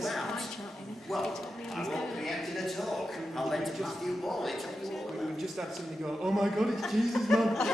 about? Well, I won't preempt the talk. I'll let Matthew Ball tell you all about We've just had somebody go, oh my god, it's Jesus, man.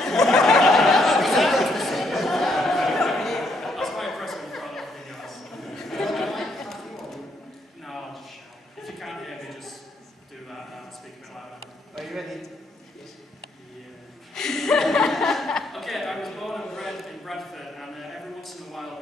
That's quite impressive when you brought up the guys. No, I'll just shout. If you can't hear me, just do that and speak a bit louder. Are you ready? Yes. Yeah. okay, I was born and bred in Bradford, and uh, every once in a while we'd see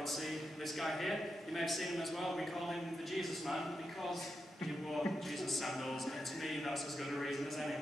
this guy here. You may have seen him as well. We call him the Jesus Man because he wore Jesus sandals, and to me that's as good a reason as any.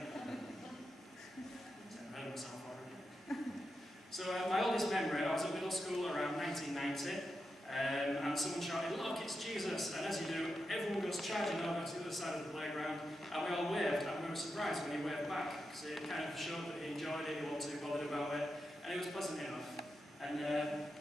So uh, my oldest memory, I was at middle school around 1990, um, and someone shouted, look, it's Jesus, and as you do, everyone goes charging over to the other side of the playground, and we all waved, and we were surprised when he waved back, because it kind of showed that he enjoyed it, he wasn't too bothered about it, and it was pleasant enough. And uh,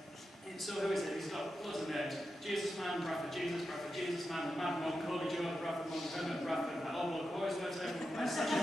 so who is it? He's got loads of names. Jesus Man, Bradford Jesus, Bradford Jesus Man, the Mad Monk, Holy Joe, the Bradford Monk, Hermit Bradford, the Old Bloke, always to everyone by such a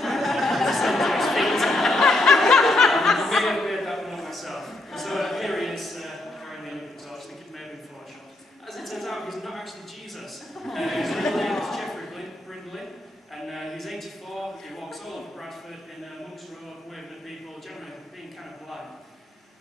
I may have made that one myself. So uh, here he is, uh, carrying the Olympic torch. I think it may have been photoshopped. As it turns out, he's not actually Jesus. Uh, his real name is Jeffrey Brindley, and uh, he's 84. He walks all over Bradford in uh, Monk's Road, waving at people, generally being kind of polite.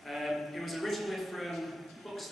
Um, he was originally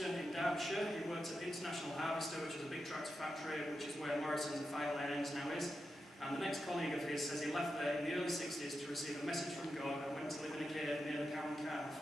in Derbyshire. He worked at the International Harvester, which is a big tractor factory, which is where Morrison's and Five Lane Ends now is. And the next colleague of his says he left there in the early 60s to receive a message from God and went to live in a cave near the Cow and Calf.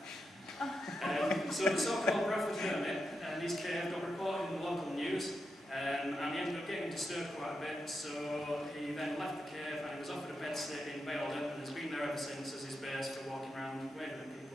Um, so the so-called Bradford Hermit and his cave got reported in the local news um, and he ended up getting disturbed quite a bit so he then left the cave and he was offered a bedsit in Baildon and has been there ever since as his base for walking around waving at people.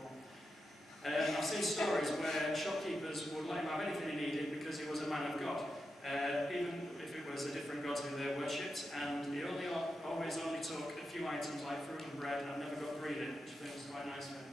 Um, I've seen stories where shopkeepers would let him have anything he needed because he was a man of God, uh, even if it was a different god who they worshipped, and he only always only took a few items like fruit and bread and never got greedy, which I think was quite nice of him.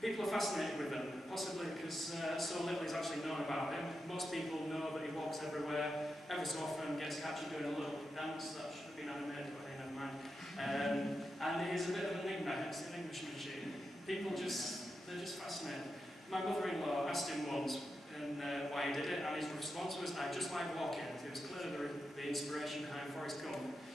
People are fascinated with him, possibly because uh, so little is actually known about him. Most people know that he walks everywhere, every so often gets captured doing a little dance, that should have been animated, but hey, never mind. Um, and he's a bit of an enigma, hence the English machine. People just, they're just fascinated. My mother-in-law asked him once and, uh, why he did it, and his response was, I just like walking. It was clearly the, the inspiration behind Forrest Gump.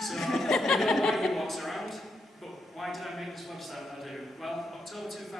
So, I don't know why he walks around, but why did I make this website I do? Well, October 2010,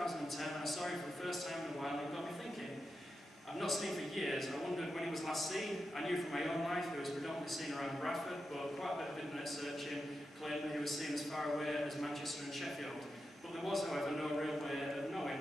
I saw him for the first time in a while, and it got me thinking. I've not seen him for years. I wondered when he was last seen. I knew from my own life he was predominantly seen around Bradford, but quite a bit of internet searching claimed that he was seen as far away as Manchester and Sheffield. But there was, however, no real way of knowing.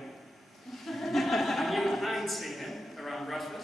I knew I'd seen him around Bradford,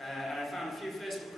uh, and I found a few Facebook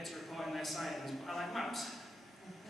dedicated to reporting their but I like maps.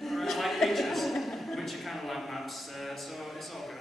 Or I like pictures, which are kind of like maps, uh, so it's all good.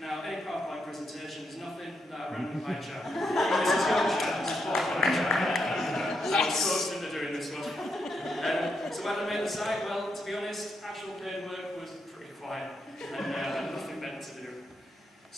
Now, any PowerPoint presentation is nothing that random by chat. this is Yorkshire, this is PowerPoint chat. I'm supposed into doing this one. Um, so when I made the site, well, to be honest, actual paid work was pretty quiet, and uh, I had nothing better to do.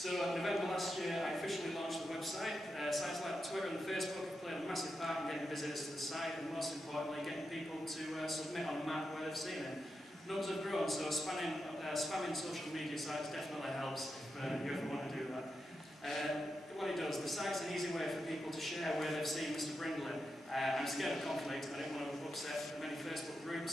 So in November last year, I officially launched the website. Uh, sites like Twitter and Facebook have played a massive part in getting visitors to the site, and most importantly, getting people to uh, submit on a map where they've seen it. Numbers have grown, so spamming, uh, spamming social media sites definitely helps if uh, you ever want to do that. Uh, what it does, the site's an easy way for people to share where they've seen Mr. Brindley. Uh, I'm scared of conflict, I didn't want to upset many Facebook groups,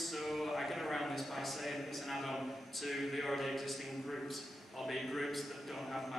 so I get around this by saying it's an add-on to the already existing groups, albeit groups that don't have.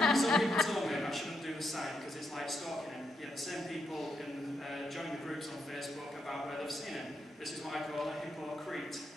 Some people told me I shouldn't do the site because it's like stalking him, yet the same people can uh, join the groups on Facebook about where they've seen him. This is what I call a hypocrite.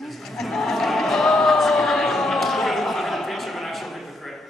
Picture of an actual hypocrite.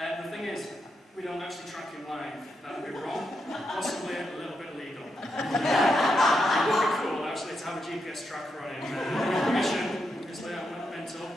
Uh, the thing is, we don't actually track him live. That would be wrong, possibly a little bit illegal. it would be cool actually to have a GPS tracker on him. Uh, with permission, obviously I'm not mental,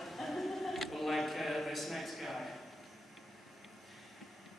unlike uh, this next guy.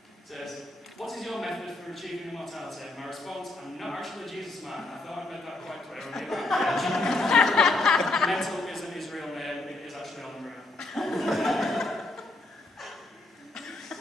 It says, what is your method for achieving immortality? My response, I'm not actually a Jesus man. I thought I made that quite clear. Mental isn't his real name, it is actually on the room.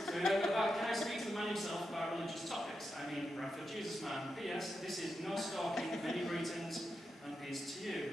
So, uh, about, can I speak to the man himself about religious topics? I mean, Bradford Jesus man. P.S. This is no stalking, many greetings, and peace to you.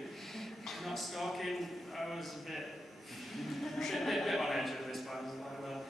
Not stalking, I was a bit, a bit, on edge of this, but I was like, well,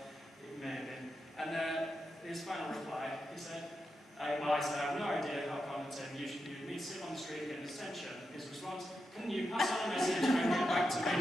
it may be. And uh, his final reply, he said, I, well, I said, I have no idea how come him, you should you to sit on the street and get his attention. His response, can you pass on a message and get back to me?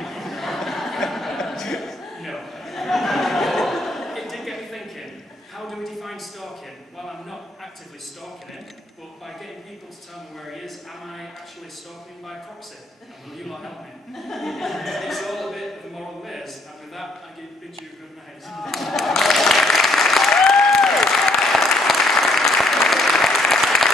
no. it did get me thinking, how do we define stalking? Well, I'm not actively stalking him, but by getting people to tell me where he is, am I actually stalking by proxy?